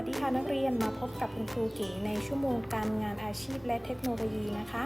วัสดีค่ะนักเรียนมาพบกับคุณครูเก๋ในชั่วโมงการงานอาชีพและเทคโนโลยีนะคะ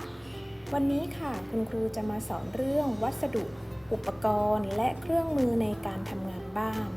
วันนี้ค่ะคุณครูจะมาสอนเรื่องวัสดุอุปกรณ์ และเครื่องมือในการทำงานบ้าน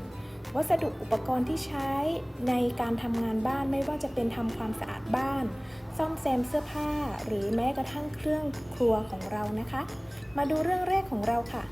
วัสดุอุปกรณ์ที่ใช้ในการทำงานบ้านไม่ว่าจะเป็นทำความสะอาดบ้าน ซ่อมแซมเสื้อผ้า หรือแม้กระทั่งเครื่องครัวของเรานะคะ มาดูเรื่องแรกของเราค่ะ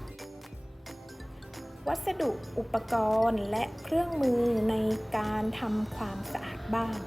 วัสดุอุปกรณ์และเครื่องมือในการทำความสะอาดบ้าน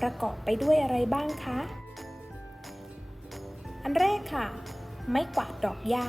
ประกอบไปด้วยอะไรบ้างคะ อันแรกค่ะ ไม้กวาดดอกหญ้า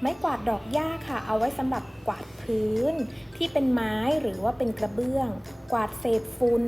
ไม้กวาดดอกหญ้าค่ะ เอาไว้สำหรับกวาดพื้น ที่เป็นไม้หรือว่าเป็นกระเบื้อง กวาดเศษฝุ่น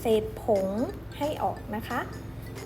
เศษผงให้ออกนะคะ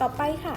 ต่อไปค่ะ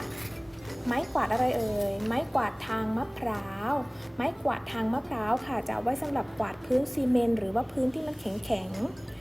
ไม้กวาดอะไรเอ่ย ไม้กวาดทางมะพร้าว ไม้กวาดทางมะพร้าวค่ะ จะเอาไว้สำหรับกวาดพื้นซีเมนต์หรือว่าพื้นที่มันแข็ง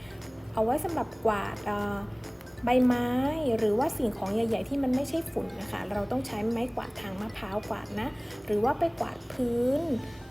ๆ เอาไว้สำหรับกวาดใบไม้หรือว่าสิ่งของใหญ่ ๆ ที่มันไม่ใช่ฝุ่นนะคะ เราต้องใช้ไม้กวาดทางมะพร้าวกวาดนะ หรือว่าไปกวาดพื้น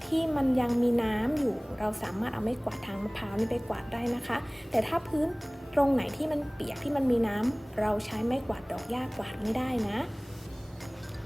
ที่มันยังมีน้ำอยู่ เราสามารถเอาไม้กวาดทางมะพร้าวนี่ไปกวาดได้นะคะ แต่ถ้าพื้นตรงไหนที่มันเปียกที่มันมีน้ำเราใช้ไม้กวาดดอกหญ้ากวาดไม่ได้นะ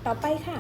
ต่อไปค่ะ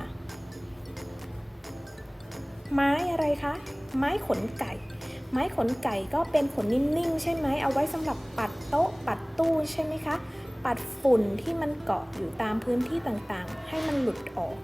ไม้อะไรคะ ไม้ขนไก่ ไม้ขนไก่ก็เป็นขนนิ่มๆ ใช่ไหม เอาไว้สำหรับปัดโต๊ะ ปัดตู้ใช่ไหมคะ ปัดฝุ่นที่มันเกาะอยู่ตามพื้นที่ต่างๆ ให้มันหลุดออก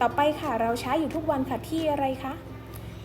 ต่อไปค่ะ เราใช้อยู่ทุกวันค่ะที่อะไรคะ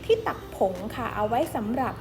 ที่ตักผงค่ะ เอาไว้สำหรับ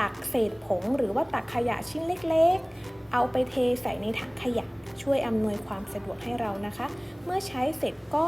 ตักเศษผงหรือว่าตักขยะชิ้นเล็กๆ เอาไปเทใส่ในถังขยะช่วยอำนวยความสะดวกให้เรานะคะ เมื่อใช้เสร็จก็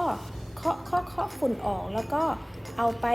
เคาะเคาะเคาะฝุ่นออก แล้วก็เอาไป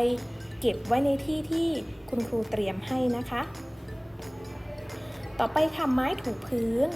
เก็บไว้ในที่ที่คุณครูเตรียมให้นะคะ ต่อไปค่ะไม้ถูพื้น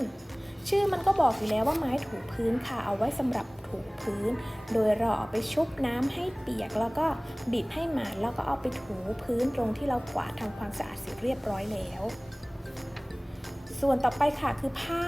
ชื่อมันก็บอกอยู่แล้วว่าไม้ถูพื้นค่ะเอาไว้สำหรับถูพื้น โดยเราเอาไปชุบน้ำให้เปียก แล้วก็บิดให้หมาดแล้วก็เอาไปถูพื้นตรงที่เรากวาดทำความสะอาดเสร็จเรียบร้อยแล้ว ส่วนต่อไปค่ะคือผ้า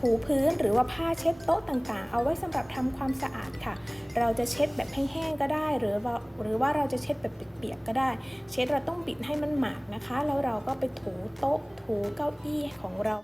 ถูพื้นหรือว่าผ้าเช็ดโต๊ะต่างๆ เอาไว้สำหรับทำความสะอาดค่ะ เราจะเช็ดแบบแห้งๆก็ได้ หรือว่าหรือว่าเราจะเช็ดแบบเปียกๆก็ได้ เช็ดเราต้องบิดให้มันหมาดนะคะ แล้วเราก็ไปถูโต๊ะถูเก้าอี้ของเรา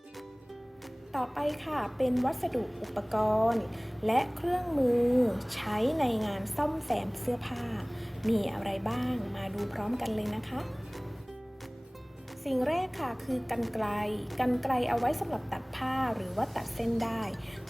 ต่อไปค่ะ เป็นวัสดุอุปกรณ์ และเครื่องมือใช้ในงานซ่อมแซมเสื้อผ้า มีอะไรบ้างมาดูพร้อมกันเลยนะคะ สิ่งแรกค่ะคือกันไกล กันไกลเอาไว้สำหรับตัดผ้าหรือว่าตัดเส้นได้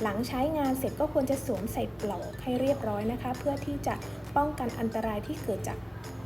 หลังใช้งานเสร็จก็ควรจะสวมใส่ปลอกให้เรียบร้อยนะคะ เพื่อที่จะป้องกันอันตรายที่เกิดจาก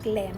แหลม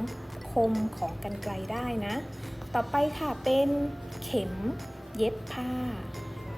คมของกันไกลได้นะ ต่อไปค่ะเป็นเข็มเย็บผ้า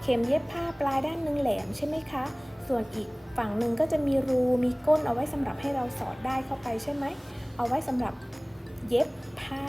เข็มเย็บผ้าปลายด้านหนึ่งแหลมใช่ไหมคะ ส่วนอีกฝั่งหนึ่งก็จะมีรูมีก้นเอาไว้สำหรับให้เราสอดได้เข้าไปใช่ไหม เอาไว้สำหรับเย็บผ้า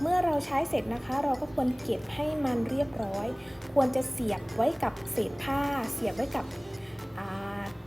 เมื่อเราใช้เสร็จนะคะ เราก็ควรเก็บให้มันเรียบร้อย ควรจะเสียบไว้กับเศษผ้า เสียบไว้กับ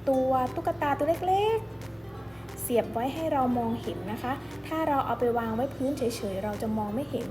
ตัวตุ๊กตาตัวเล็กๆ เสียบไว้ให้เรามองเห็นนะคะ ถ้าเราเอาไปวางไว้พื้นเฉยๆ เราจะมองไม่เห็น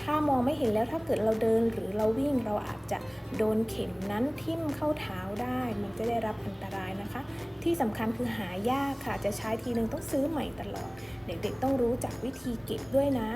ถ้ามองไม่เห็นแล้วถ้าเกิดเราเดินหรือเราวิ่งเราอาจจะโดนเข็มนั้นทิ่มเข้าเท้าได้ มันจะได้รับอันตรายนะคะ ที่สำคัญคือหายากค่ะ จะใช้ทีนึงต้องซื้อใหม่ตลอด เด็กๆต้องรู้จักวิธีเก็บด้วยนะ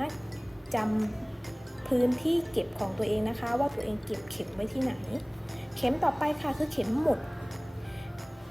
จำพื้นที่เก็บของตัวเองนะคะ ว่าตัวเองเก็บเข็มไว้ที่ไหน เข็มต่อไปค่ะคือเข็มหมุด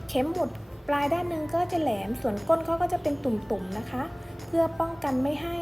เข็มหมุดปลายด้านหนึ่งก็จะแหลมส่วนก้นเขาก็จะเป็นตุ่มๆนะคะ เพื่อป้องกันไม่ให้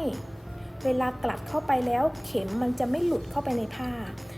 เวลากลัดเข้าไปแล้วเข็มมันจะไม่หลุดเข้าไปในผ้า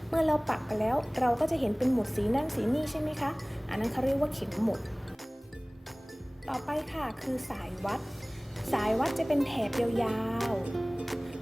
เมื่อเราปักไปแล้วเราก็จะเห็นเป็นหมุดสีนั่นสีนี่ใช่ไหมคะ อันนั้นเขาเรียกว่าเข็มหมุด ต่อไปค่ะคือสายวัด สายวัดจะเป็นแถบยาวๆ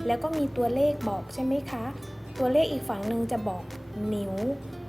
แล้วก็มีตัวเลขบอกใช่ไหมคะ ตัวเลขอีกฝั่งหนึ่งจะบอกนิ้ว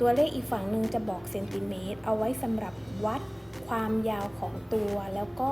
ตัวเลขอีกฝั่งหนึ่งจะบอกเซนติเมตร เอาไว้สำหรับวัดความยาวของตัว แล้วก็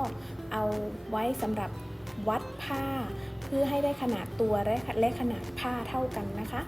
เอาไว้สำหรับวัดผ้า เพื่อให้ได้ขนาดตัวและแลขนาดผ้าเท่ากันนะคะ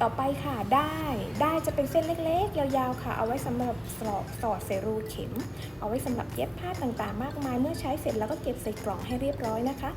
ต่อไปค่ะได้ ได้จะเป็นเส้นเล็กๆ ยาวๆค่ะ เอาไว้สำหรับสอดสอดใส่รูเข็ม เอาไว้สำหรับเย็บผ้าต่างๆ มากมาย เมื่อใช้เสร็จแล้วก็เก็บใส่กล่องให้เรียบร้อยนะคะ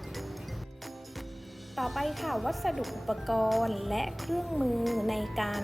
ต่อไปค่ะวัสดุอุปกรณ์และเครื่องมือในการ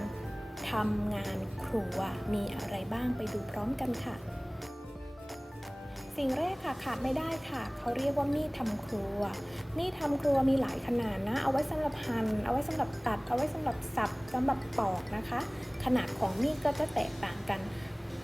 ทำงานครัวมีอะไรบ้างไปดูพร้อมกันค่ะ สิ่งแรกค่ะขาดไม่ได้ค่ะ เขาเรียกว่ามีดทำครัว มีดทำครัวมีหลายขนาดนะ เอาไว้สำหรับหั่นเอาไว้สำหรับตัด เอาไว้สำหรับสับสำหรับปอกนะคะ ขนาดของมีดก็จะแตกต่างกัน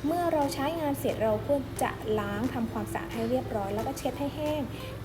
เมื่อเราใช้งานเสร็จเราควรจะล้างทำความสะอาดให้เรียบร้อย แล้วก็เช็ดให้แห้ง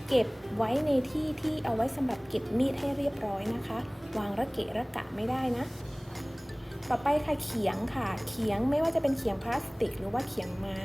เก็บไว้ในที่ที่เอาไว้สำหรับเก็บมีดให้เรียบร้อยนะคะ วางระเกะระกะไม่ได้นะ ต่อไปค่ะเขียงค่ะ เขียงไม่ว่าจะเป็นเขียงพลาสติก หรือว่าเขียงไม้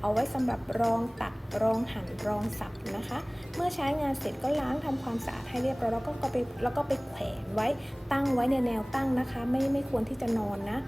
เอาไว้สำหรับรองตัดรองหั่นรองสับนะคะ เมื่อใช้งานเสร็จก็ล้างทำความสะอาดให้เรียบร้อยแล้วก็ไปแล้วก็ไปแขวนไว้ตั้งไว้ในแนวตั้งนะคะ ไม่ไม่ควรที่จะนอนนะ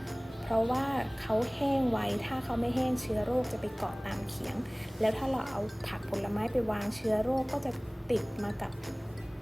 เพราะว่าเขาแห้งไว้ ถ้าเขาไม่แห้งเชื้อโรคจะไปเกาะตามเขียง แล้วถ้าเราเอาผักผลไม้ไปวางเชื้อโรคก็จะติดมากับ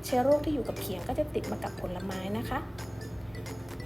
เชื้อโรคที่อยู่กับเขียงก็จะติดมากับผลไม้นะคะ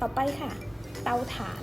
ต่อไปค่ะ เตาถ่าน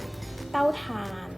เตาถ่าน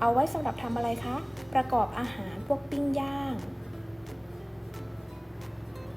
เอาไว้สำหรับทำอะไรคะ ประกอบอาหารพวกปิ้งย่าง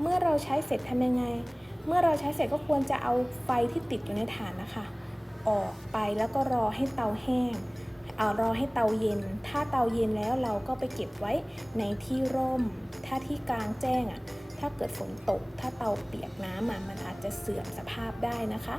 เมื่อเราใช้เสร็จทำยังไง เมื่อเราใช้เสร็จก็ควรจะเอาไฟที่ติดอยู่ในถ่านนะคะ ออกไปแล้วก็รอให้เตาแห้งเอารอให้เตาเย็น ถ้าเตาเย็นแล้วเราก็ไปเก็บไว้ในที่ร่ม ถ้าที่กลางแจ้งอะ่ะ ถ้าเกิดฝนตก ถ้าเตาเปียกน้ำอะมันอาจจะเสื่อมสภาพได้นะคะ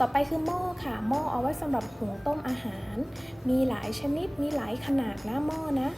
ต่อไปคือหม้อค่ะ หม้อเอาไว้สำหรับหุงต้มอาหาร มีหลายชนิด มีหลายขนาดนะหม้อนะ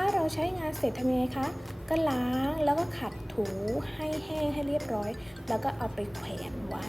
ถ้าเราใช้งานเสร็จทำยังไงคะ ก็ล้างแล้วก็ขัดถูให้แห้งให้เรียบร้อย แล้วก็เอาไปแขวนไว้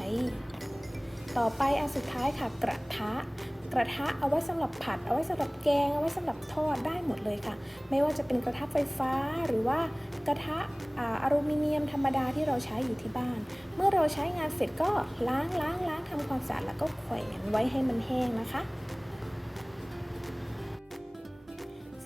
ต่อไปอันสุดท้ายค่ะกระทะกระทะเอาไว้สำหรับผัด เอาไว้สำหรับแกง เอาไว้สำหรับทอดได้หมดเลยค่ะ ไม่ว่าจะเป็นกระทะไฟฟ้าหรือว่ากระทะอ่าอลูมิเนียมธรรมดาที่เราใช้อยู่ที่บ้าน เมื่อเราใช้งานเสร็จก็ล้างล้างล้างทำความสะอาดแล้วก็แขวนไว้ให้มันแห้งนะคะ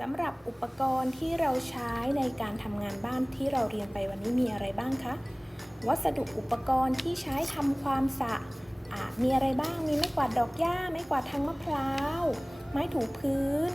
สำหรับอุปกรณ์ที่เราใช้ในการทำงานบ้านที่เราเรียนไปวันนี้มีอะไรบ้างคะ วัสดุอุปกรณ์ที่ใช้ทำความสะอาดมีอะไรบ้าง มีไม้กวาดดอกหญ้า ไม้กวาดทางมะพร้าว ไม้ถูพื้น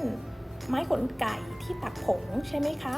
ไม้ขนไก่ที่ตักผงใช่ไหมคะ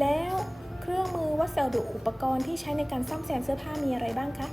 แล้วเครื่องมือวัสดุอุปกรณ์ที่ใช้ในการซ่อมแซมเสื้อผ้ามีอะไรบ้างคะ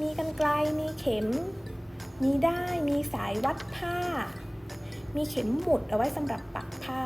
มีกันไกล มีเข็ม มีได้ายมีสายวัดผ้า มีเข็มหมุดเอาไว้สำหรับปักผ้า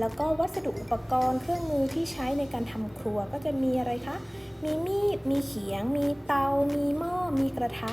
แล้วก็วัสดุอุปกรณ์เครื่องมือที่ใช้ในการทำครัวก็จะมีอะไรคะ มีมีด มีเขียง มีเตา มีหม้อ มีกระทะ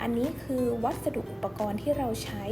อันนี้คือวัสดุอุปกรณ์ที่เราใช้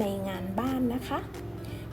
ในงานบ้านนะคะ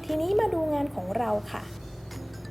ทีนี้มาดูงานของเราค่ะ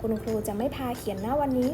คุณครูจะไม่พาเขียนหน้าวันนี้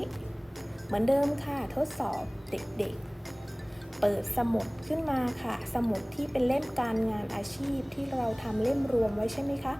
เหมือนเดิมค่ะทดสอบเด็กๆ เปิดสมุดขึ้นมาค่ะ สมุดที่เป็นเล่มการงานอาชีพที่เราทำเล่มรวมไว้ใช่ไหมคะ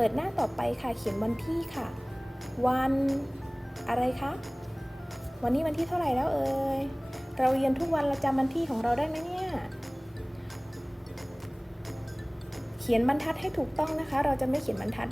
เปิดหน้าต่อไปค่ะ เขียนวันที่ค่ะ วันอะไรคะ วันนี้วันที่เท่าไหร่แล้วเอ่ย เราเรียนทุกวันเราจำวันที่ของเราได้ไหมเนี่ย เขียนบรรทัดให้ถูกต้องนะคะ เราจะไม่เขียนบรรทัด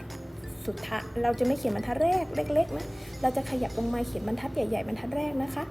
สุดท้ายเราจะไม่เขียนบรรทัดแรกเล็กๆนะ เราจะขยับลงมาเขียนบรรทัดใหญ่ๆบรรทัดแรกนะคะ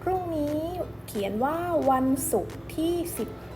พรุ่งนี้เขียนว่าวันศุกร์ที่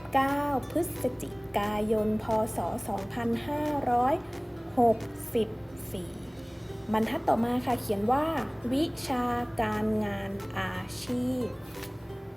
19 พฤศจิกายน พศ 64 บรรทัดต่อมาค่ะเขียนว่า วิชาการงานอาชีพ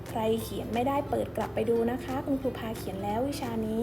ใครเขียนไม่ได้เปิดกลับไปดูนะคะ คุณครูพาเขียนแล้ววิชานี้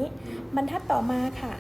บรรทัดต่อมาค่ะ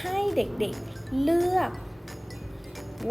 ให้เด็กๆเลือก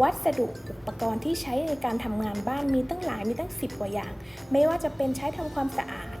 วัสดุอุปกรณ์ที่ใช้ในการทำงานบ้านมีตั้งหลายมีตั้ง 10 กว่าอย่าง ไม่ว่าจะเป็นใช้ทำความสะอาด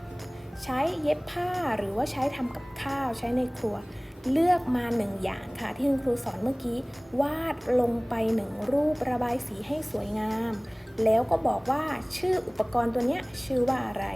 ใช้เย็บผ้าหรือว่าใช้ทำกับข้าวใช้ในครัว เลือกมาหนึ่งอย่างค่ะ ที่คุณครูสอนเมื่อกี้ วาดลงไปหนึ่งรูประบายสีให้สวยงาม แล้วก็บอกว่าชื่ออุปกรณ์ตัวนี้ชื่อว่าอะไร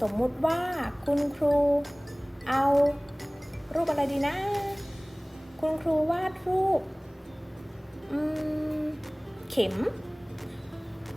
สมมุติว่าคุณครูเอารูปอะไรดีนะ คุณครูวาดรูปเข็ม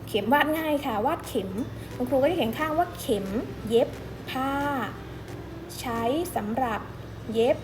เข็มวาดง่ายค่ะ วาดเข็ม คุณครูก็จะเขียนข้างว่าเข็ม เย็บผ้า ใช้สำหรับเย็บ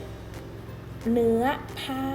เนื้อผ้า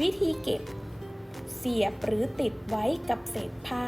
วิธีเก็บ เสียบหรือติดไว้กับเศษผ้า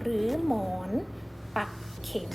หรือหมอน ปักเข็ม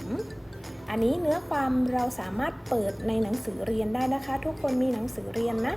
อันนี้เนื้อความเราสามารถเปิดในหนังสือเรียนได้นะคะ ทุกคนมีหนังสือเรียนนะ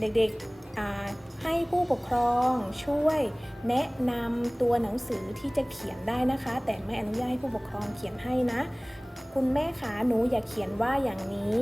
เด็กๆ ให้ผู้ปกครองช่วยแนะนำตัวหนังสือที่จะเขียนได้นะคะ แต่ไม่อนุญาตให้ผู้ปกครองเขียนให้นะ คุณแม่คะหนูอย่าเขียนว่าอย่างนี้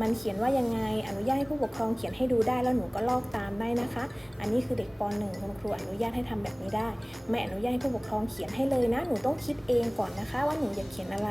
มันเขียนว่ายังไง อนุญาตให้ผู้ปกครองเขียนให้ดูได้แล้วหนูก็ลอกตามได้นะคะ อันนี้คือเด็กป .1 คุณครูอนุญาตให้ทำแบบนี้ได้ ไม่อนุญาตให้ผู้ปกครองเขียนให้เลยนะ หนูต้องคิดเองก่อนนะคะ ว่าหนูอยากเขียนอะไร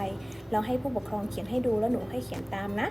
แล้วให้ผู้ปกครองเขียนให้ดูแล้วหนูให้เขียนตามนะ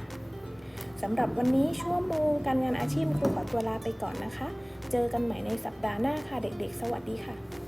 สำหรับวันนี้ชั่วโมงการงานอาชีพครูขอตัวลาไปก่อนนะคะ เจอกันใหม่ในสัปดาห์หน้าค่ะเด็กๆ สวัสดีค่ะ